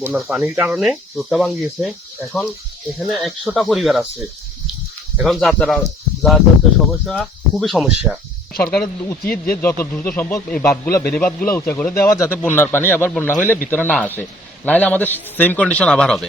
বন্যার পানির কারণে রোডটা ভাঙিয়েছে এখন এখানে একশোটা পরিবার আছে। এখন যাতায়াত যাতায়াতের সমস্যা খুবই সমস্যা। সরকারের উচিত যে যত দ্রুত সম্ভব এই বাঁধগুলা বেড়ে বাঁধগুলো উঁচা করে দেওয়া যাতে বন্যার পানি আবার বন্যা হইলে ভিতরে না আসে। নাহলে আমাদের সেম কন্ডিশন আবার হবে।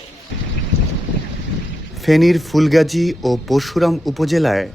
ফেনীর ফুলগাজী ও পরশুরাম উপজেলায়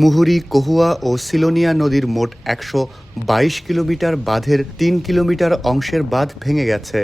মুহুরী কহুয়া ও সিলোনিয়া নদীর মোট একশো বাইশ কিলোমিটার বাঁধের তিন কিলোমিটার অংশের বাঁধ ভেঙে গেছে।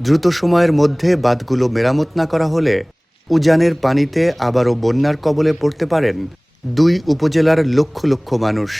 দ্রুত সময়ের মধ্যে বাঁধগুলো মেরামত না করা হলে উজানের পানিতে আবারও বন্যার কবলে পড়তে পারেন দুই উপজেলার লক্ষ লক্ষ মানুষ।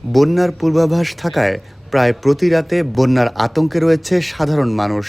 বন্যার পূর্বাভাস থাকায় প্রায় প্রতি রাতে বন্যার আতঙ্কে রয়েছে সাধারণ মানুষ।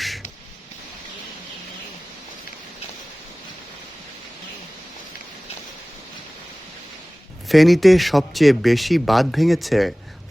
ফেনীতে সবচেয়ে বেশি বাঁধ ভেঙেছে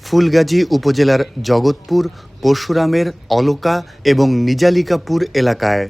ফুলগাজী উপজেলার জগৎপুর, পরশুরামের অলকা এবং নিজালিকাপুর এলাকায়।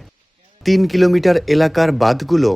তিন কিলোমিটার এলাকার বাঁধগুলো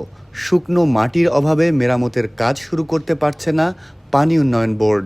শুকনো মাটির অভাবে মেরামতের কাজ শুরু করতে পারছে না পানি উন্নয়ন বোর্ড।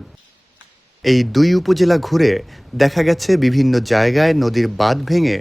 এই দুই উপজেলা ঘুরে দেখা গেছে বিভিন্ন জায়গায় নদীর বাঁধ ভেঙে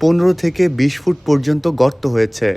পনেরো থেকে বিশ ফুট পর্যন্ত গর্ত হয়েছে।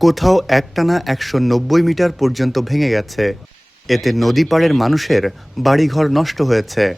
কোথাও একটানা একশো নব্বই মিটার পর্যন্ত ভেঙে গেছে। এতে নদী পাড়ের মানুষের বাড়িঘর নষ্ট হয়েছে।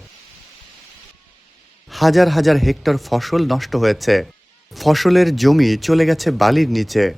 হাজার হাজার হেক্টর ফসল নষ্ট হয়েছে। ফসলের জমি চলে গেছে বালির নিচে।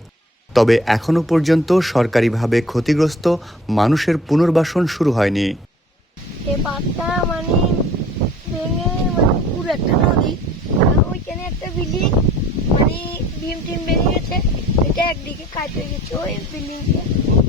তবে এখনও পর্যন্ত সরকারিভাবে ক্ষতিগ্রস্ত মানুষের পুনর্বাসন শুরু হয়নি। মানে মানে মানে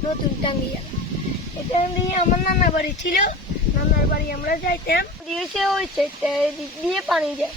নতুন টাঙ্গি এটা দিয়ে আমার নানার বাড়ি ছিল। নানার বাড়ি আমরা যাইতাম। দিয়েছে ওই সাইডটা এদিক দিয়ে পানি যায়।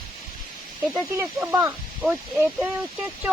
এটা ছিল একটা বাঁ ওই এটা হচ্ছে চ,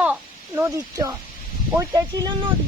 নদীর চ। ওইটা ছিল নদী।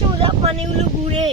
সোজা পানিগুলো ঘুরে।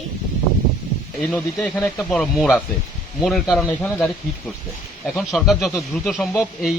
এই নদীতে এখানে একটা বড় মোড় আছে। মোড়ের কারণে এখানে গাড়ি ফিট করছে। এখন সরকার যত দ্রুত সম্ভব এই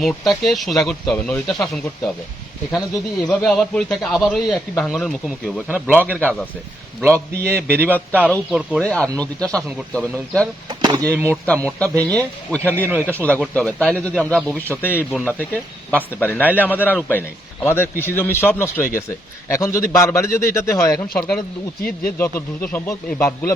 মোড়টাকে সোজা করতে হবে, নদীটা শাসন করতে হবে। এখানে যদি এভাবে আবার পড়ে থাকে, আবার ওই একই ভাঙনের মুখোমুখি হব। এখানে ব্লকের কাজ আছে। ব্লক দিয়ে বেরিবাদটা আরও উপর করে আর নদীটা শাসন করতে হবে। নদীটার ওই যে এই মোড়টা মোড়টা ভেঙে ওইখান দিয়ে নদীটা সোজা করতে হবে। তাইলে যদি আমরা ভবিষ্যতে এই বন্যা থেকে বাঁচতে পারি, নাইলে আমাদের আর উপায় নাই। আমাদের কৃষি জমি সব নষ্ট হয়ে গেছে। এখন যদি বারবারই যদি এটাতে হয়, এখন সরকারের উচিত যে যত দ্রুত সম্ভব এই বাঁধগুলা,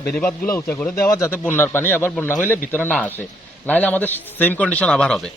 বেড়িবাঁধগুলো উঁচা করে দেওয়া, যাতে বন্যার পানি আবার বন্যা হইলে ভিতরে না আসে। নাইলে আমাদের সেম কন্ডিশন আবার হবে।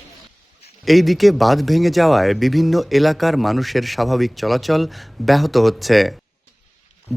এইদিকে বাঁধ ভেঙে যাওয়ায় বিভিন্ন এলাকার মানুষের স্বাভাবিক চলাচল ব্যাহত হচ্ছে।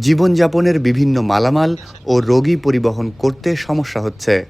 জীবনযাপনের বিভিন্ন মালামাল ও রোগী পরিবহন করতে সমস্যা হচ্ছে।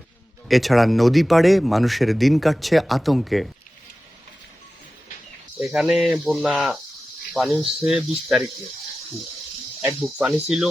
এছাড়া নদী পাড়ে মানুষের দিন কাটছে আতঙ্কে। এখানে বন্যা পানি হচ্ছে বিশ তারিখে। এক বুক পানি ছিল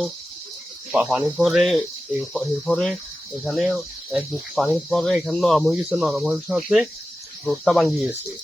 পানির পরে এই- এরপরে এখানে এক বুক পানির পরে এখানে নরম হয়ে গেছে, নরম হয়ে সাথে রোডটা ভাঙিয়েছে।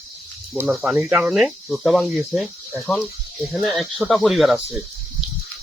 বন্যার পানির কারণে রোডটা ভাঙিয়েছে। এখন এখানে একশোটা পরিবার আছে।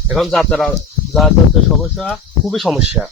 এখন যাতায়াত যাতায়াতের সমস্যা খুবই সমস্যা।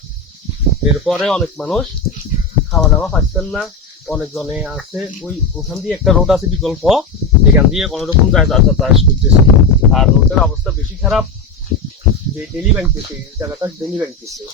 এরপরে অনেক মানুষ খাওয়া দাওয়া পাচ্ছেন না। অনেকজনে আছে। ওই ওখান দিয়ে একটা রোড আছে বিকল্প। এখান দিয়ে কোনো রকম যাতায়াত করতেছে আর রোডের অবস্থা বেশি খারাপ। যে ডেলি ব্যাংকতেছে এই জায়গাটা ডেলি ব্যাংকতেছে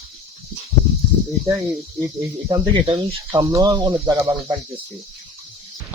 এইটা এ- এ- এ- এখান থেকে এটা সামনেও অনেক জায়গা ব্যাংকতেছে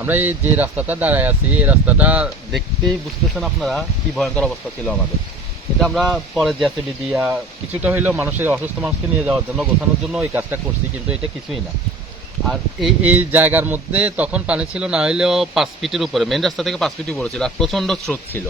আমরা এই যে রাস্তাটা দাঁড়ায় আছি, এই রাস্তাটা দেখতেই বুঝতেছেন আপনারা কি ভয়ঙ্কর অবস্থা ছিল আমাদের। এটা আমরা পরে জ্যাসিবি দিয়া কিছুটা হইলেও মানুষের, অসুস্থ মানুষকে নিয়ে যাওয়ার জন্য, গোছানোর জন্য এই কাজটা করছি, কিন্তু এটা কিছুই না। আর এই এই জায়গার মধ্যে তখন পানি ছিল, না হইলেও পাঁচ ফিটের উপরে মেন রাস্তা থেকে পাঁচ ফিটই পড়েছিল আর প্রচণ্ড স্রোত ছিল।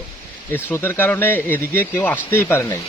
এই স্রোতের কারণে এদিকে কেউ আসতেই পারে নাই।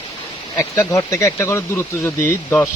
একটা ঘর থেকে একটা ঘরের দূরত্ব যদি দশ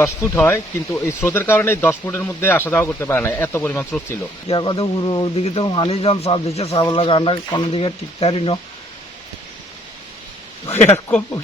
দশ ফুট হয়, কিন্তু এই স্রোতের কারণে দশ ফুটের মধ্যে আসা যাওয়া করতে পারে না। এত পরিমাণ স্রোত ছিল। কথা পুরো ওদিকে তো হানি যাম চাপ দিচ্ছে চাপ লাগা আন্ডা কোনো দিকে টিকতারি ন।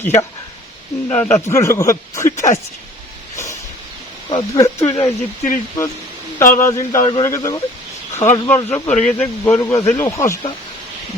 কিয়া না তা তুই চাইছি তুই চাইছি তিরিশ পর দাদা ছিল তার করে গেছে হাঁস বর্ষ করে গেছে, গরু গেছিল, হাঁসটা।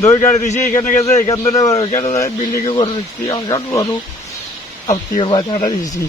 দই গাড়ি দিছি, এখানে গেছে, এখান থেকে, এখানে বিল্ডিং এ করে দিচ্ছি, আসার গরু দিয়েছি।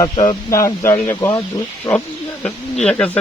আর নাচ দাঁড়িয়ে ঘর সব নিয়ে গেছে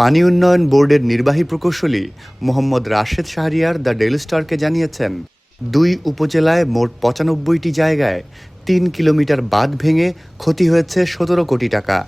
পানি উন্নয়ন বোর্ডের নির্বাহী প্রকৌশলী মোহাম্মদ রাশেদ শাহরিয়ার দ্য ডেইলি স্টারকে জানিয়েছেন, দুই উপজেলায় মোট পঁচানব্বইটি জায়গায় তিন কিলোমিটার বাঁধ ভেঙে ক্ষতি হয়েছে সতেরো কোটি টাকা।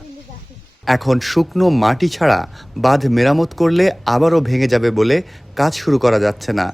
এখন শুকনো মাটি ছাড়া বাঁধ মেরামত করলে আবারও ভেঙে যাবে বলে কাজ শুরু করা যাচ্ছে না।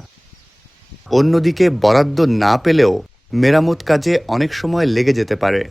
অন্যদিকে বরাদ্দ না পেলেও মেরামত কাজে অনেক সময় লেগে যেতে পারে।